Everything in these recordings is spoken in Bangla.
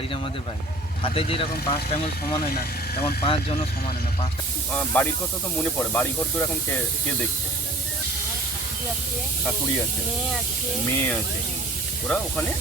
বাড়ির আমাদের বাড়ি। হাতে যেরকম পাঁচটা আঙুল সমান হয় না তেমন পাঁচজনও সমান হয় না পাঁচটা বাড়ির কথা তো মনে পড়ে। বাড়ি ঘর তো এখন কে কে দেখছে? শাশুড়ি আছে মেয়ে আছে। ওরা ওখানে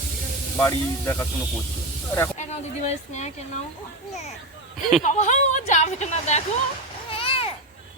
বাড়ি দেখাশুনো করছে। আর এখন দিদিভাই স্নেহা কেন? বাবা ও যাবে না দেখো।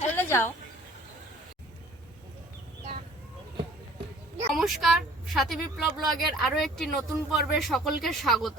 চলে যাও। নমস্কার সাথী বিপ্লব ব্লগের আরও একটি নতুন পর্বে সকলকে স্বাগত।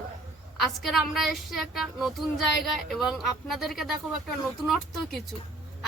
আজকের আমরা এসেছি একটা নতুন জায়গায় এবং আপনাদেরকে দেখাবো একটা নতুন অর্থ কিছু।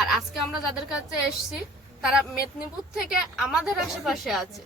আর আজকে আমরা যাদের কাছে এসেছি, তারা মেদিনীপুর থেকে আমাদের আশেপাশে আছে।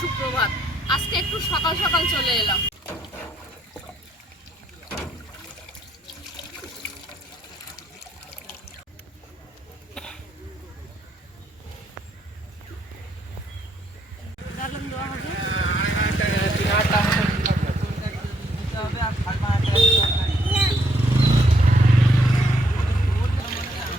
সুপ্রভাত আজকে একটু সকাল সকাল চলে এলাম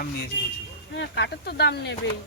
দাম নিয়েছি বলছি। হ্যাঁ কাঠের তো দাম নেবেই।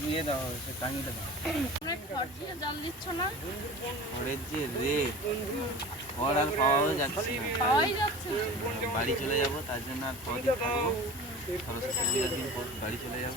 দিয়ে টাঙিয়ে খড় জাল দিচ্ছ না? খড়ের যে রেট খড় আর পাওয়াও যাচ্ছে। বাড়ি চলে যাব তার জন্য আর কদিন থাকব সরস্বতী পূজার দিন পর বাড়ি চলে যাব।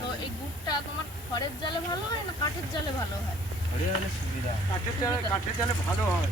তো এই গুড়টা তোমার খড়ের জালে ভালো হয় না কাঠের জালে ভালো হয়? খড়ে হলে সুবিধা কাঠের জালে কাঠের জালে ভালো হয়।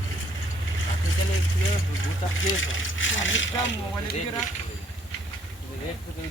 কাঠের চালে একটু ভুটা ফ্রেশ হয়। অনেকটা মোবাইলের দিকে রাখ।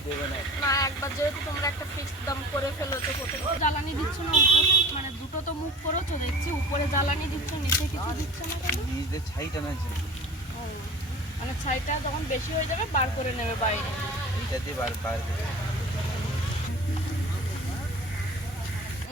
তো না। না একবার যেহেতু তোমরা একটা ফিক্সড দাম করে ফেলেছো প্রথমে জ্বালানি দিচ্ছ না উপরে। মানে দুটো তো মুখ করেছ দেখছি উপরে জ্বালানি দিচ্ছ নিচে কিছু দিচ্ছ না কেন? নিজেদের ছাই টানার জন্য মানে ছাইটা যখন বেশি হয়ে যাবে বার করে নেবে বাইরে। এইটা দিয়ে বার বার করে।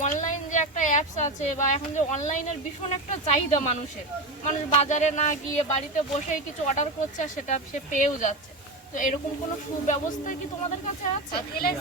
অনলাইন যে একটা অ্যাপস আছে বা এখন যে অনলাইনের ভীষণ একটা চাহিদা মানুষের। মানুষ বাজারে না গিয়ে বাড়িতে বসেই কিছু অর্ডার করছে আর সেটা সে পেয়েও যাচ্ছে। তো এরকম কোনো সুব্যবস্থা কি তোমাদের কাছে আছে?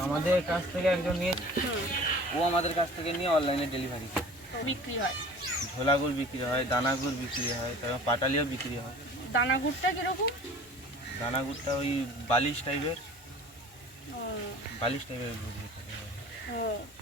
আমাদের কাছ থেকে একজন নিয়ে ও আমাদের কাছ থেকে নিয়ে অনলাইনে ডেলিভারি বিক্রি হয়। ঝোলা গুড় বিক্রি হয় দানা গুড় বিক্রি হয় তারপর পাটালিও বিক্রি হয়। দানা গুড়টা কীরকম? দানা গুড়টা ওই বালিশ টাইপের বালিশ টাইপের। রাস্তায়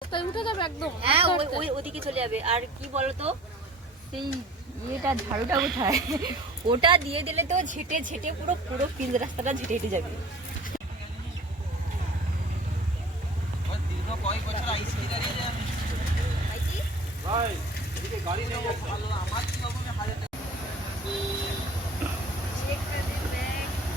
উঠে যাবে একদম হ্যাঁ ওই। ওদিকে চলে যাবে। আর কি বলতো? সেই ইয়েটা ঝাড়ুটা কোথায়? ওটা দিয়ে দিলে তো ঝেটে ঝেটে পুরো পুরো পিঞ্জ রাস্তাটা ঝেটে হেঁটে যাবে।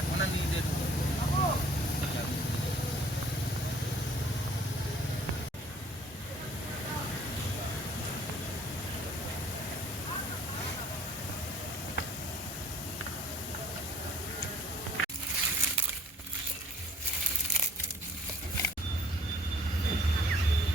এখন আর নিয়ে যেতে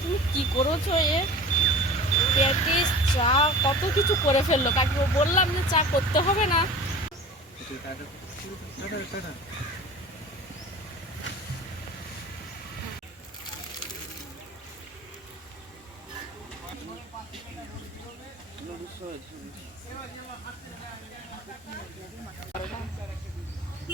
তুমি কি করেছ এ প্যাটিস চা কত কিছু করে ফেলল। কাকে বললাম যে চা করতে হবে না।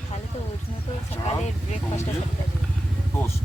তাহলে তো ওইখানে তো সকালে ব্রেকফাস্টটা যাবে টোস্ট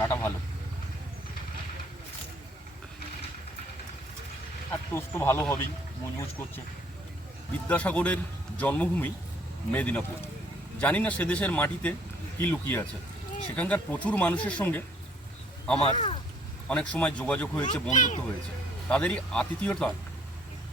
চাটা ভালো। আর টোস্ট ভালো হবেই, মুজমুজ করছে। বিদ্যাসাগরের জন্মভূমি মেদিনীপুর। জানি না সে দেশের মাটিতে কি লুকিয়ে আছে। সেখানকার প্রচুর মানুষের সঙ্গে আমার অনেক সময় যোগাযোগ হয়েছে, বন্ধুত্ব হয়েছে। তাদেরই আতিথেয়তা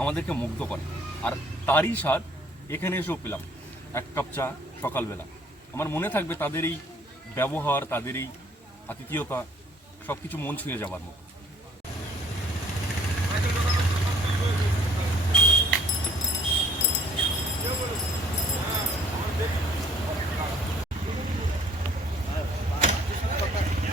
আমাদেরকে মুগ্ধ করে। আর তারই স্বাদ এখানে এসেও পেলাম। এক কাপ চা সকালবেলা। আমার মনে থাকবে তাদের এই ব্যবহার, তাদের এই আতিথীয়তা সব কিছু মন ছুঁয়ে যাবার মতো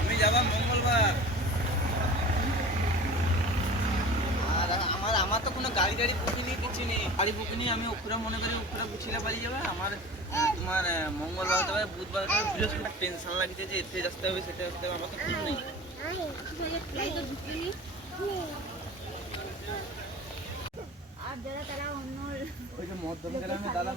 আমি যাবার মঙ্গলবার আর আমার আমার তো কোনো গাড়ি গাড়ি বুকিনি কিছু নেই গাড়ি বুকিনি আমি ওখানে মনে করি ওখানে গুছিয়ে বাড়ি যাবে আমার আহ, তোমার আহ, মঙ্গলবার হতে পারে বুধবার হতে পারে বৃহস্পতিবার টেনশন লাগছে যে এতে আসতে হবে সেটা আসতে হবে আমার তো ঠিক নেই আর যারা তারা অন্য ওই যে মধ্যম গ্রামে দাদা বৌদি বিরিয়ানি এ উজ্জ্বলদার বিরিয়ানি তার দোকানে আর একজন ওই পাশের আর একজন এগুলো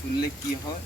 তুললে কি হয়?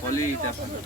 কোয়ালিটিটা ভালো।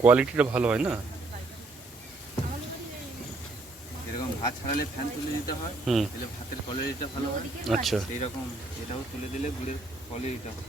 কোয়ালিটিটা ভালো হয় না? এরকম ভাত ছাড়ালে ফ্যান তুলে দিতে হয় তাহলে ভাতের কোয়ালিটিটা ভালো হয়। আচ্ছা। সেই রকম এটাও তুলে দিলে গুড়ের কোয়ালিটিটা হয়।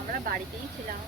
আমরা বাড়িতেই ছিলাম।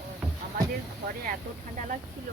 ও, আমাদের ঘরে এত ঠান্ডা লাগছিল।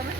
আমার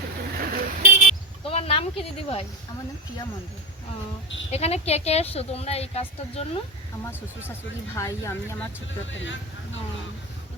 তোমার নাম কি দিদি ভাই? আমার নাম প্রিয়া মন্দির এখানে কে কে এসছো তোমরা এই কাজটার জন্য? আমার শ্বশুর শাশুড়ি ভাই আমি আমার ছোট্ট একটা মেয়ে।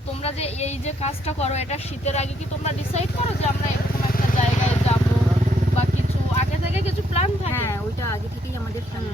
তোমরা যে এই যে কাজটা করো এটা শীতের আগে কি তোমরা ডিসাইড করো যে আমরা এরকম একটা জায়গায় যাব বা কিছু আগে থেকে কিছু প্ল্যান থাকে? হ্যাঁ ওইটা আগে থেকেই আমাদের plan।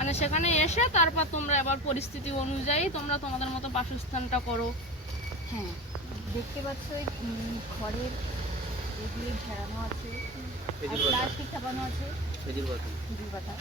মানে সেখানে এসে তারপর তোমরা এবার পরিস্থিতি অনুযায়ী তোমরা তোমাদের মতো বাসস্থানটা করো। হ্যাঁ দেখতে পাচ্ছ ঘরের এগুলি ঘেরানো আছে। প্লাস্টিক চাপানো আছে। পাতা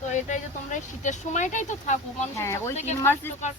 তো এটাই যে তোমরা শীতের সময়টাই তো থাকো মানুষের হ্যাঁ, ওই তিন মাসে- হ্যাঁ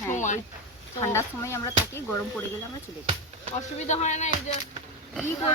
সময়। ঠান্ডার সময় আমরা থাকি গরম পড়ে গেলে আমরা চলে যাই। অসুবিধা হয় না এই যে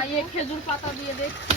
ইয়ে খেজুর পাতা দিয়ে দেখছি।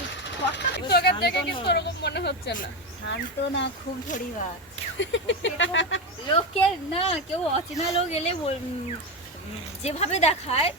তোকে দেখে কিন্তু ওরকম মনে হচ্ছে না। শান্ত না খুব ধরি লোককে না কেউ অচেনা লোক এলে যেভাবে দেখায়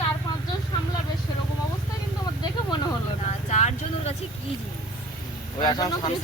চার পাঁচজন সামলাবে সেরকম অবস্থা কিন্তু আমার দেখে মনে হলো না। না চারজন ওর কাছে কি জিনিস?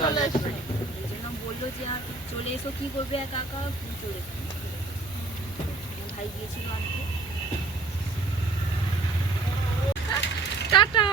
চলে। জন্য বলল যে আর চলে এসো কি করবে একা একা চলে ভাই গিয়েছিল আনতে টাটা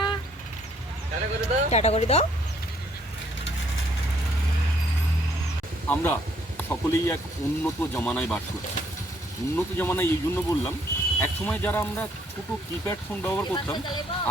দাও। আমরা সকলেই এক উন্নত জমানায় বাস করছি। উন্নত জমানায় এই জন্য বললাম এক সময় যারা আমরা ছোট কিপ্যাড ফোন ব্যবহার করতাম,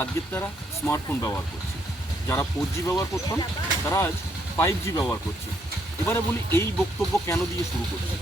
আজকের তারা স্মার্টফোন ব্যবহার করছে। যারা ফোর জি ব্যবহার করতাম, তারা আজ ফাইভ জি ব্যবহার করছে। এবারে বলি, এই বক্তব্য কেন দিয়ে শুরু করছে?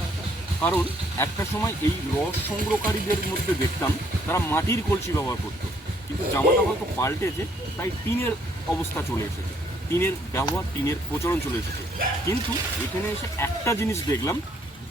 কারণ একটা সময় এই রস সংগ্রহকারীদের মধ্যে দেখতাম, তারা মাটির কলসি ব্যবহার করতো। কিন্তু জামাটা হয়তো পাল্টেছে, তাই টিনের অবস্থা চলে এসেছে। টিনের ব্যবহার, টিনের প্রচলন চলে এসেছে। কিন্তু এখানে এসে একটা জিনিস দেখলাম,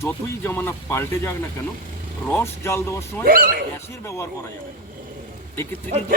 যতই জামানা পাল্টে যাক না কেন, রস জাল দেওয়ার সময় গ্যাসের ব্যবহার করা যাবে এক্ষেত্রে কিন্তু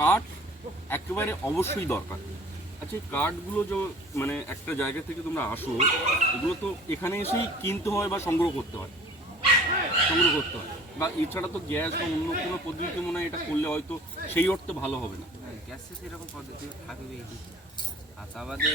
কাঠ একেবারে অবশ্যই দরকার। আচ্ছা এই কাঠগুলো যে মানে একটা জায়গা থেকে তোমরা আসো, এগুলো তো এখানে এসেই কিনতে হয় বা সংগ্রহ করতে হয়। সংগ্রহ করতে হয়। বা এছাড়া তো গ্যাস বা অন্য কোনো পদ্ধতিতে মনে হয় এটা করলে হয়তো সেই অর্থে ভালো হবে না। হ্যাঁ, গ্যাসে সেরকম পদ্ধতি থাকবেই। আর তা বাদে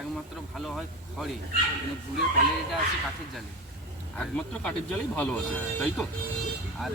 একমাত্র ভালো হয় খড়ে কিন্তু গুড়ের কোয়ালিটিটা আছে কাঠের জালে। একমাত্র কাঠের জালেই ভালো আছে তাই তো? আর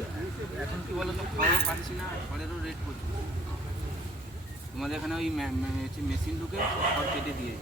এখন কি বলো তো খড়ও পাচ্ছি না খড়েরও রেট প্রচুর। তোমাদের এখানে ওই মেশিন ঢুকে খড় কেটে দিয়ে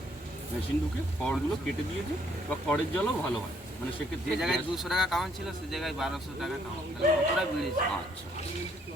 মেশিন ঢুকে খড়গুলো কেটে দিয়েছে বা খড়ের জালও ভালো হয়। মানে সেক্ষেত্রে যে জায়গায় দুশো টাকা কামান ছিল সে জায়গায় বারোশো টাকা কামান তাহলে কতটা বেড়েছে? আচ্ছা।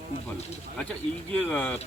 খুব ভালো। আচ্ছা এই যে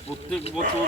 প্রত্যেক বছর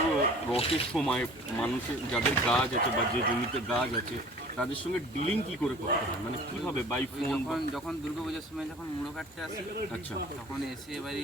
রথের সময় মানুষের যাদের গাছ আছে বা যে জমিতে গাছ আছে তাদের সঙ্গে ডিলিং কি করে করতে হয়? মানে কীভাবে? বাই ফোন যখন যখন দুর্গাপুজোর সময় যখন মুড়ো কাটতে আসি আচ্ছা। তখন এসে এবারে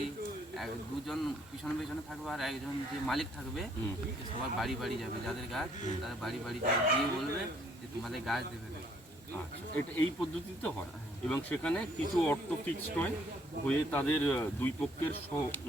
এক- দুজন পিছনে পিছনে থাকবে আর একজন যে মালিক থাকবে সবার বাড়ি বাড়ি যাবে। যাদের গাছ তারা বাড়ি বাড়ি যাবে। গিয়ে বলবে যে তোমাদের গাছ দেবে না। এটা এই পদ্ধতিতে হয়। এবং সেখানে কিছু অর্থ ফিক্সড হয়, হয়ে তাদের দুই পক্ষের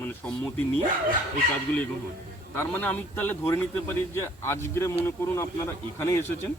মানে সম্মতি নিয়ে এই কাজগুলো এগোনো হয়। তার মানে আমি তাহলে ধরে নিতে পারি যে আজকে মনে করুন আপনারা এখানে এসেছেন,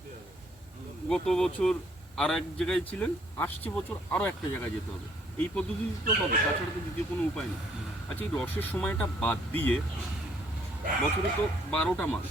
গত বছর আর এক জায়গায় ছিলেন, আসছে বছর আরও একটা জায়গায় যেতে হবে। এই পদ্ধতিতে হবে, তাছাড়া তো দ্বিতীয় কোনো উপায় নেই। আচ্ছা এই রসের সময়টা বাদ দিয়ে বছরে তো বারোটা মাস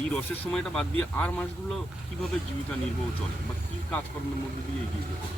এই রসের সময়টা বাদ দিয়ে আর মাসগুলো কীভাবে জীবিকা নির্বাহ চলে বা কি কাজকর্মের মধ্যে দিয়ে এগিয়ে যেতে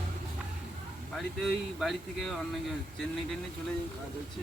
বাড়িতে ওই বাড়ি থেকে অনেক চেন্নাই টেন্নাই চলে যাই কাজ হচ্ছে।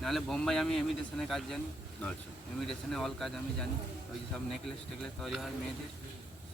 নাহলে বোম্বাই আমি ইমিটেশনে কাজ জানি। আচ্ছা। ইমিটেশনে অল কাজ আমি জানি। ওই যে সব নেকলেস টেকলেস তৈরি হয় মেয়েদের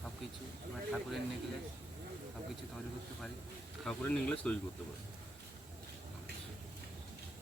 সব কিছু এবার ঠাকুরের নেকলেস সব কিছু তৈরি করতে পারি। ঠাকুরের নেকলেস তৈরি করতে পারি।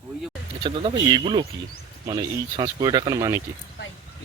ওই যে আচ্ছা দাদা ভাই এগুলো কি? মানে এই সাঁজ করে টাকার মানে কি?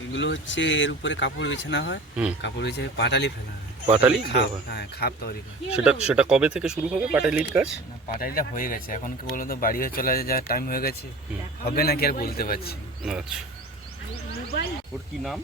এগুলো হচ্ছে এর উপরে কাপড় বিছানা হয় হুম। কাপড় বিছায় পাটালি ফেলা হয়। পাটালি? খাপ হ্যাঁ খাপ তৈরি সেটা সেটা কবে থেকে শুরু হবে পাটালির কাজ? পাটালিটা হয়ে গেছে। এখন কি বলতো বাড়ি চলে যাওয়ার টাইম হয়ে গেছে। হবে নাকি আর বলতে পারছি। আচ্ছা। ওর কি নাম?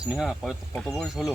স্নেহা। কত বয়স হলো?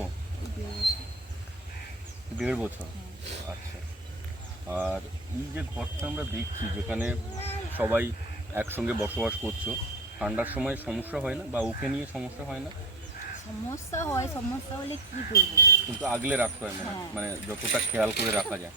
দেড় বছর। আচ্ছা। আর এই যে ঘরটা আমরা দেখছি যেখানে সবাই একসঙ্গে বসবাস করছ ঠান্ডার সময় সমস্যা হয় না বা ওকে নিয়ে সমস্যা হয় না? সমস্যা হয় সমস্যা হলে কি করব? কিন্তু আগলে রাখতে হয় মানে হ্যাঁ। মানে যতটা খেয়াল করে রাখা যায়।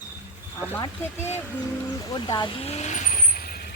আমার থেকে উম, ওর দাদু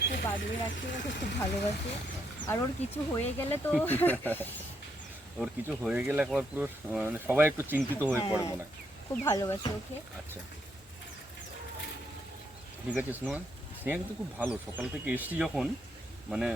খুব আগলে রাখে ওকে খুব ভালোবাসে। আর ওর কিছু হয়ে গেলে তো ওর কিছু হয়ে গেলে একবার পুরো মানে সবাই একটু চিন্তিত হয়ে পড়ে হ্যাঁ। মনে হয়। খুব ভালোবাসে ওকে। আচ্ছা। ঠিক আছে স্নেহা। স্নেহা কিন্তু খুব ভালো। সকাল থেকে এসছি যখন মানে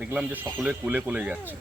দেখলাম যে সকলের কোলে কোলে যাচ্ছে।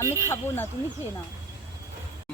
আমি খাব না তুমি খেয়ে নাও।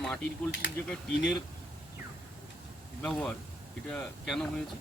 মাটির কলসির জায়গায় টিনের ব্যবহার এটা কেন হয়েছে?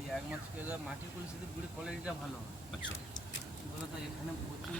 এই একমাত্র মাটির কলসিতে গুড়ি কোয়ালিটিটা ভালো আচ্ছা। কি বলতো এখানে প্রচুর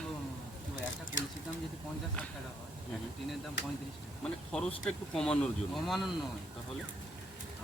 একটা কলসির দাম যদি পঞ্চাশ ষাট টাকা হয় টিনের দাম পঁয়ত্রিশ টাকা। মানে খরচটা একটু কমানোর জন্য। কমানোর নয়। তাহলে?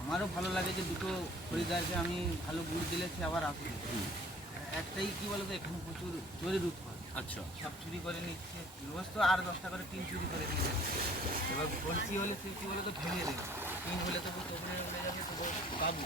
আমারও ভালো লাগে যে দুটো খরিদারকে আমি ভালো গুড় দিলে সে আবার আসবে। একটাই কি বলতো এখানে প্রচুর চোরের উৎপাদ আচ্ছা। সব চুরি করে নিচ্ছে রোজ তো আর দশটা করে টিন চুরি করে নিয়ে যাচ্ছে। এবার কলসি হলে সে কি বলতো ভেঙে দেবে। টিন হলে তবু তোপড়ে উড়ে যাবে তবু পাবো।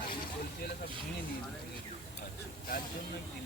আর কলসি হলে সব ভেঙে নিয়ে আচ্ছা। তার জন্য আছে।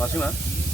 মাসিমা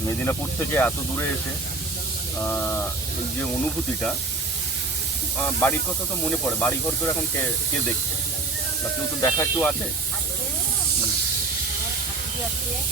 মেদিনীপুর থেকে এত দূরে এসে এই যে অনুভূতিটা বাড়ির কথা তো মনে পড়ে। বাড়ি ঘর তো এখন কে কে দেখছে? বা কেউ তো দেখার কেউ আছে।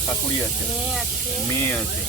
শাশুড়ি আছে। মেয়ে আছে।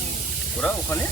ওরা ওখানে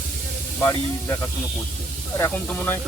বাড়ি দেখাশুনো করছে। আর এখন তো মনে হয়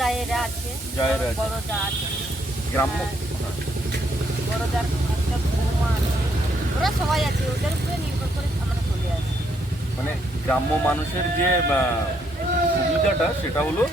জায়েরা আছে। গ্রাম্য? বড় যার একটা বৌমা আছে। ওরা সবাই আছে। ওদের উপরে নির্ভর করে আমরা চলে আসি। মানে গ্রাম্য মানুষের যে সুবিধাটা সেটা হলো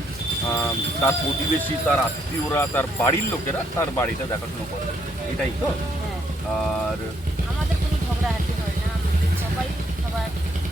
তার প্রতিবেশী তার আত্মীয়রা তার বাড়ির লোকেরা তার বাড়িটা দেখাশুনো করে। এটাই তো? হ্যাঁ। আর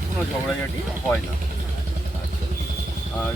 কোনো ঝগড়াঝাটি হয় না হয় আচ্ছা। আর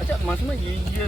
আচ্ছা মাসিমা এই যে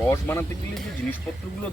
রস বানাতে গেলে যে জিনিসপত্রগুলো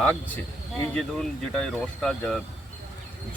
লাগছে এই যে ধরুন যেটা রসটা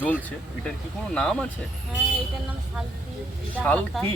জ্বলছে এটার কি কোনো নাম আছে? হ্যাঁ এইটার নাম শালতি শালতি?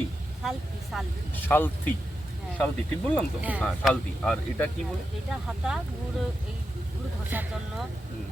শালতি। হ্যাঁ। শালতি ঠিক বললাম তো? হ্যাঁ। হ্যাঁ শালতি আর এটা কি বলে? এটা হাতা গুড় এই গুড় ঘষার জন্য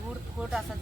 গুড় কোট আসা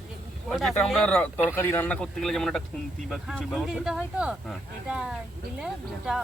আর যেটা আমরা তরকারি রান্না করতে গেলে যেমন একটা খুন্তি বা কিছু ব্যবহার দিতে হয় তো। হ্যাঁ। এটা দিলে এটা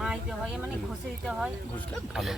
মাইতে হয় মানে ঘষে দিতে হয়। ঘষলে ভালো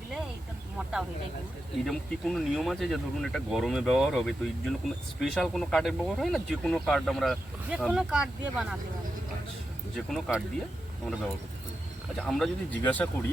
দিলে এইটা মোটা হয়ে যায় গুড়। কি কোনো নিয়ম আছে যে ধরুন এটা গরমে ব্যবহার হবে তো এর জন্য কোনো স্পেশাল কোনো কার্ডের ব্যবহার হয় না? যে কোনো কার্ড আমরা যে কোনো কাঠ দিয়ে বানাতে পারে। আচ্ছা, যে কোনো কার্ড দিয়ে আমরা ব্যবহার করতে পারি। আচ্ছা আমরা যদি জিজ্ঞাসা করি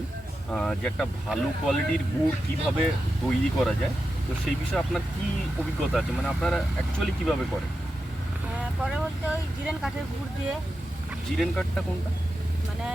যে একটা ভালো কোয়ালিটির গুড় কীভাবে তৈরি করা যায় তো সেই বিষয়ে আপনার কি অভিজ্ঞতা আছে? মানে আপনারা অ্যাকচুয়ালি কীভাবে করেন? হ্যাঁ, পরে বলতে ওই জিরেন কাঠের গুড় দিয়ে। জিরেন কার্ডটা কোনটা? মানে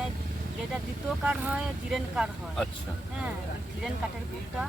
যেটা দ্বিতীয় কাঠ হয় জিরেন কাঠ হয়। আচ্ছা। হ্যাঁ জিরেন কাঠের গুড়টা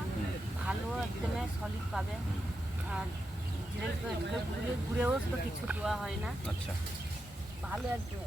ভালো একদমে সলিড পাবে। আর জিরেন গুড়েও তো কিছু দেওয়া হয় না। আচ্ছা। ভালো একদম।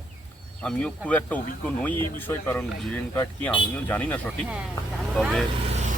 আমিও খুব একটা অভিজ্ঞ নই এই বিষয়ে কারণ জিরেন কার্ড কি আমিও জানি না সঠিক। হ্যাঁ তবে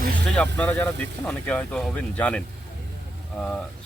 নিশ্চয়ই আপনারা যারা দেখছেন অনেকে হয়তো হবেন জানেন।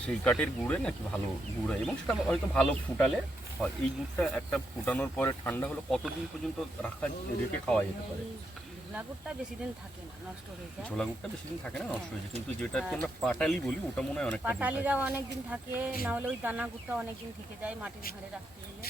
সেই কাঠের গুড়ে নাকি ভালো গুড় হয় এবং সেটা হয়তো ভালো ফুটালে হয়। এই গুড়টা একটা ফুটানোর পরে ঠান্ডা হলো কতদিন পর্যন্ত রাখা রেখে খাওয়া যেতে পারে? এই গুড়টা বেশি দিন থাকে না নষ্ট হয়ে যায়। ছোলা গুড়টা বেশি দিন থাকে না নষ্ট হয়ে যায়। কিন্তু যেটাকে আমরা পাটালি বলি ওটা মনে হয় দিন থাকে। পাটালিরা অনেক দিন থাকে না হলে ওই দানা গুড়টা অনেক দিন থেকে যায় মাটির ঘরে রাখতে গেলে।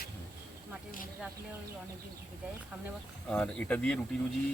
মাটির মধ্যে রাখলে ওই অনেক দিন থেকে যায়। সামনে বছর আর এটা দিয়ে রুটি রুজি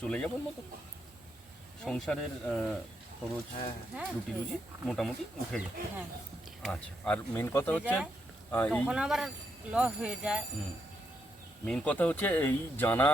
চলে যাব মতো? সংসারের খরচ হ্যাঁ রুটি রুজি মোটামুটি উঠে যায়। হ্যাঁ। আচ্ছা আর মেন কথা হচ্ছে তখন আবার লস হয়ে যায়। মেন কথা হচ্ছে এই জানা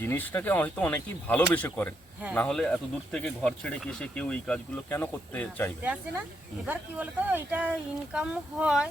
জিনিসটাকে হয়তো অনেকেই ভালোবেসে করেন। হ্যাঁ। না হলে এত দূর থেকে ঘর ছেড়ে কি এসে কেউ এই কাজগুলো কেন করতে চাইবে? আসে না? এবার কি বলতো এটা ইনকাম হয়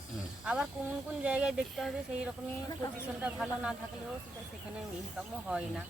আবার কোন কোন জায়গায় দেখতে হবে সেই রকমই পজিশনটা ভালো না থাকলেও সেটা সেখানে ইনকামও হয় না।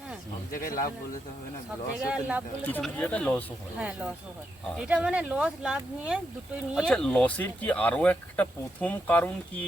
হ্যাঁ সব জায়গায় লাভ বললে তো হবে না সব জায়গায় লাভ নিতে হবে। কিছু কিছু জায়গায় লসও হয়। হ্যাঁ লসও হয়। আচ্ছা। এটা মানে লস লাভ নিয়ে দুটোই নিয়ে আচ্ছা লসের কি আরও একটা প্রথম কারণ কি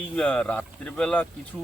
রাত্রিবেলা কিছু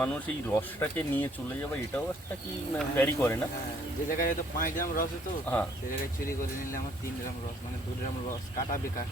মানুষ এই রসটাকে নিয়ে চলে যাবে এটাও একটা কি ভ্যারি করে না? হ্যাঁ, যে জায়গায় হয়তো পাঁচ গ্রাম রস হতো হ্যাঁ। সে জায়গায় চুরি করে নিলে আমার তিন গ্রাম রস মানে দু গ্রাম রস কাটা বেকার।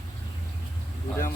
দু গ্রাম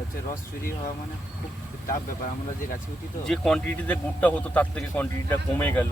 হচ্ছে রস চুরি হওয়া মানে খুব টাফ ব্যাপার আমরা যে গাছে উঠি তো। যে কোয়ান্টিটিতে গুড়টা হতো তার থেকে কোয়ান্টিটিটা কমে গেল।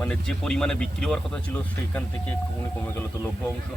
মানে যে পরিমাণে বিক্রি হওয়ার কথা ছিল সেইখান থেকে একটুখানি কমে গেল। তো লভ্য অংশ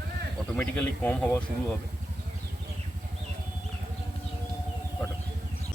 অটোমেটিক্যালি কম হওয়া শুরু হবে।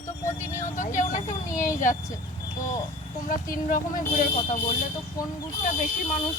তো প্রতিনিয়ত কেউ না কেউ নিয়েই যাচ্ছে। তো তোমরা তিন রকমের গুড়ের কথা বললে তো কোন ঘুরটা বেশি মানুষ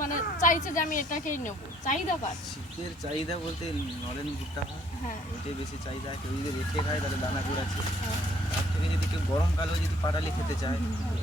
মানে চাইছে যে আমি এটাকেই নেব। চাহিদা কার শীতের চাহিদা বলতে নলেন গুড়টা হয়। হ্যাঁ। ওইটাই বেশি চাহিদা কেউ যদি রেখে খায় তাহলে দানা গুড় আছে। হ্যাঁ। তার থেকে যদি কেউ গরমকালেও যদি পাটালি খেতে চায়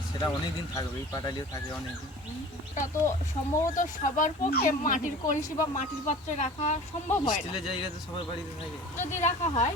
সেটা অনেক দিন থাকবে। এই পাটালিও থাকে অনেক দিন এটা তো সম্ভবত সবার পক্ষে মাটির কলসি বা মাটির পাত্রে রাখা সম্ভব হয় না। স্টিলের জায়গাতে সবার বাড়িতে থাকে। যদি রাখা হয়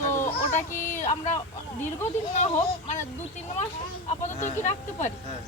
তো ওটা কি আমরা দীর্ঘদিন না হোক মানে দু তিন মাস আপাতত কি রাখতে পারি? হ্যাঁ।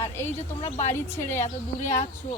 আর এই যে তোমরা বাড়ি ছেড়ে এত দূরে আছো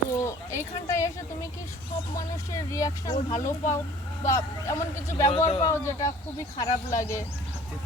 তো এইখানটায় এসে তুমি কি সব মানুষের রিয়াকশন ভালো পাও? বা এমন কিছু ব্যবহার পাও যেটা খুবই খারাপ লাগে?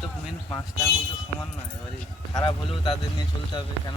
তো মেন পাঁচটা আঙুল তো সমান না এবারে খারাপ হলেও তাদের নিয়ে চলতে হবে কেন?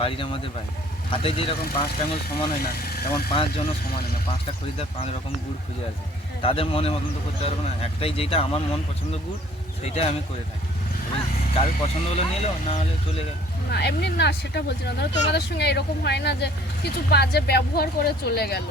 বাড়ির আমাদের বাড়ি হাতে যেরকম পাঁচটা আঙুল সমান হয় না তেমন পাঁচজনও সমান হয় না। পাঁচটা খরিদ্দার পাঁচ রকম গুড় খুঁজে আছে তাদের মনের মতন তো করতে পারব না। একটাই যেটা আমার মন পছন্দ গুড় সেইটাই আমি করে থাকি। এবার পছন্দ হলো নিয়ে এলো না হলে চলে গেল। না এমনি না সেটা বলছি না। ধরো তোমাদের সঙ্গে এরকম হয় না যে কিছু বাজে ব্যবহার করে চলে গেল।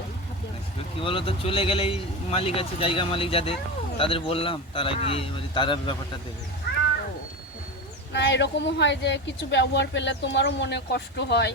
কি বলো তো চলে গেলেই মালিক আছে জায়গা মালিক যাদের তাদের বললাম তারা গিয়ে এবারে তারা ব্যাপারটা দেবে। না এরকমও হয় যে কিছু ব্যবহার পেলে তোমারও মনে কষ্ট হয়।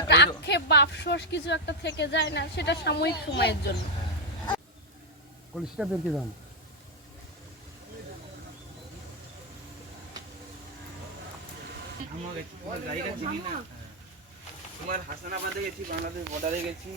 একটা হ্যাঁ, তো। আক্ষেপ বা আফসোস কিছু একটা থেকে যায় না সেটা সাময়িক সময়ের জন্য। কলসিটা বের করে দাম আমার গেছি তোমার জায়গা চিনি না তোমার হাসানাবাদে গেছি বাংলাদেশ বর্ডারে গেছি।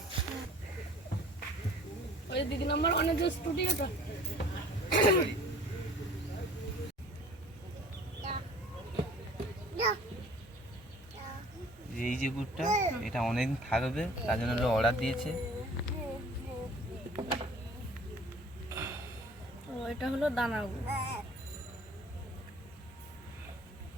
ওই দিদি নম্বর অনেক যে স্টুডিওটা এই যে গুড়টা এটা অনেকদিন থাকবে তার জন্য অর্ডার দিয়েছে। ও এটা হলো দানা খুব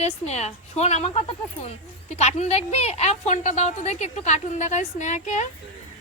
রে স্নেহা শোন আমার কথাটা শোন। তুই কার্টুন দেখবি? ফোনটা দাও তো দেখি একটু কার্টুন দেখাই স্নেহাকে।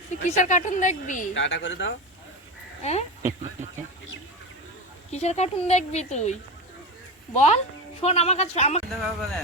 তুই কিসের কার্টুন দেখবি? টাটা করে দাও। হ্যাঁ? কিসের কার্টুন দেখবি তুই? বল। শোন আমার কাছে আমার কাটি দেখা বলে।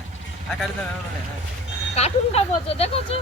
কার্টুনটা বোঝো দেখোছো?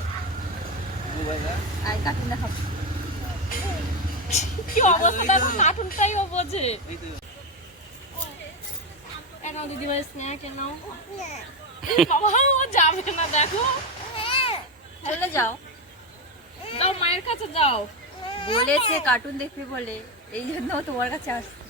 কার্টুন দেখাবো। কি অবস্থা কার্টুনটাই ও বোঝে এই তো কেন দিদি ভাই স্নেহাকে নাও। বাবা ও যাবে না দেখো। চলে যাও। যাও মায়ের কাছে যাও। বলেছে কার্টুন দেখবি বলে। এই জন্য তোমার কাছে আসছে।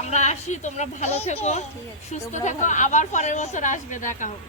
আমরা আসি তোমরা ভালো থেকো সুস্থ থেকো। আবার পরের বছর আসবে দেখা হবে।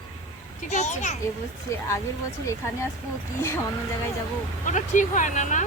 ঠিক আছে? এ বলছে আগের বছর এখানে আসব কি অন্য জায়গায় যাব? ওটা ঠিক হয় না না?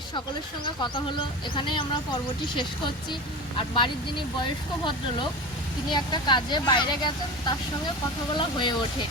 সকলের সঙ্গে কথা হলো। এখানেই আমরা পর্বটি শেষ করছি। আর বাড়ির যিনি বয়স্ক ভদ্রলোক, তিনি একটা কাজে বাইরে গেছেন, তার সঙ্গে কথা বলা হয়ে ওঠে।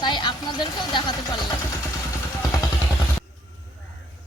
তাই আপনাদেরকেও দেখাতে পারলাম।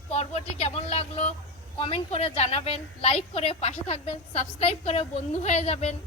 পর্বটি কেমন লাগল? কমেন্ট করে জানাবেন, লাইক করে পাশে থাকবেন, সাবস্ক্রাইব করে বন্ধু হয়ে যাবেন।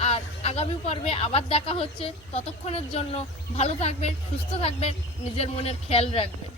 আর আগামী পর্বে আবার দেখা হচ্ছে। ততক্ষণের জন্য ভালো থাকবেন, সুস্থ থাকবেন, নিজের মনের খেয়াল রাখবেন।